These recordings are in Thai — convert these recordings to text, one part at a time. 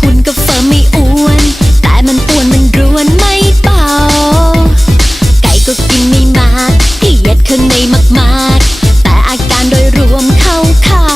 คุณก็เฟิร์ไม่อ้วน แต่มันป่วนมันรวนไม่เบา ไก่ก็กินไม่มากขย็ดข้าในมากๆ แต่อาการโดยรวมเข้าเขา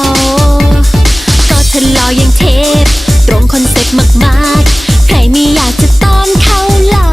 ก็ทะลอยังเทปตรงคอนเซ็ปต์มากๆ ใครไม่อยากจะต้อนเข้าหล่า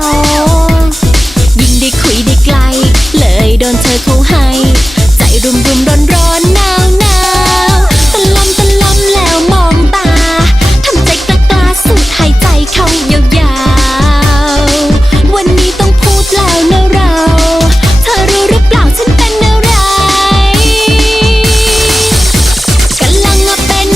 ยิ่งได้คุยได้ไกล เลยโดนเธอเขาให้ ใจรุมๆ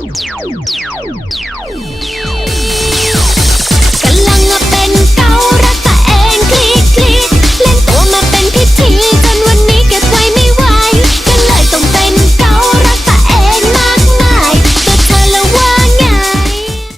Yeah.